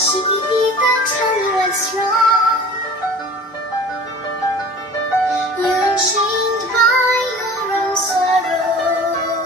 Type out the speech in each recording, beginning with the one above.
She believed that Tony was wrong. You're ashamed by your own sorrow.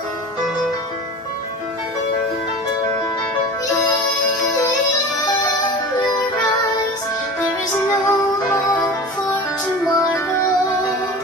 In your eyes, there is no hope for tomorrow.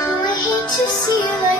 I hate to see you like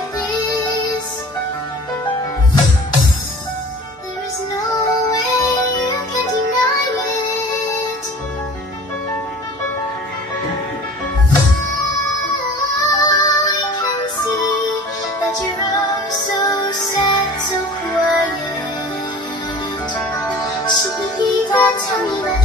我求你。